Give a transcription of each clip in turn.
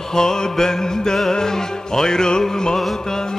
Daha benden ayrılmadan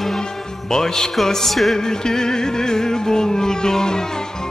Başka sevgili buldum.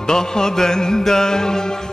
Daha benden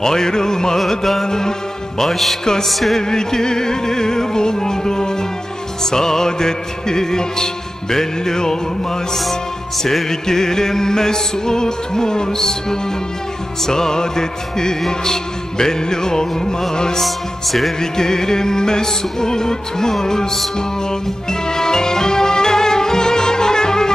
ayrılmadan Başka sevgili buldum. Saadet hiç belli olmaz Sevgilim mesut musun? Saadet hiç belli olmaz Sevgilim mesut musun?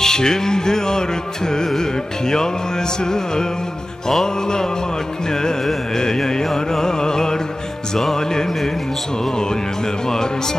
Şimdi artık yalnızım Ağlamak neye yarar Zalimin zulmü varsa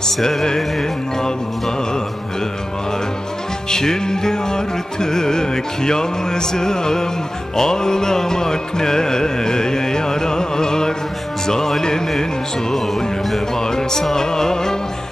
Sevenin Allah'ı var. Şimdi artık yalnızım. Ağlamak neye yarar? Zalimin zulmü varsa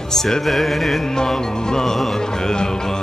Sevenin Allah'ı var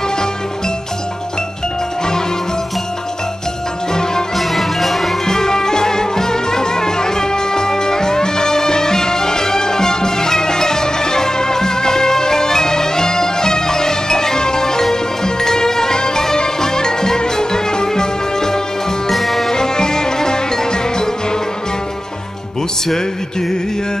Bu sevgiye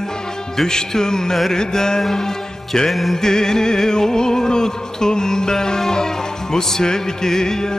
düştüm nereden? Kendini unuttum ben. Bu sevgiye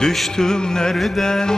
düştüm nereden?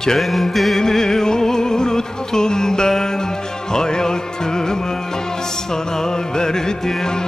Kendimi unuttum ben. Hayatımı sana verdim.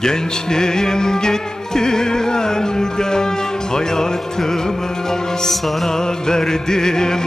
Gençliğim gitti elden Hayatımı sana verdim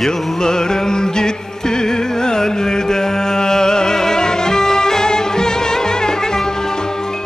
Yıllarım gitti elden.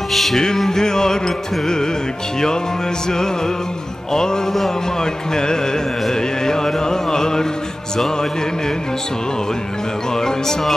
Şimdi artık yalnızım Ağlamak neye yarar? Zalimin zulmü varsa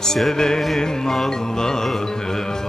Sevenin Allah'ı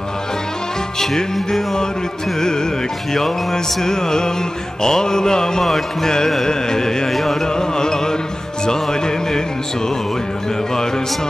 Şimdi artık yalnızım Ağlamak neye yarar? Zalimin zulmü varsa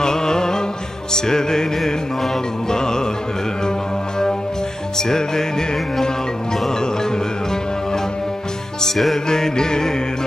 Sevenin Allah'ı var. Sevenin Allah'ı Sevenin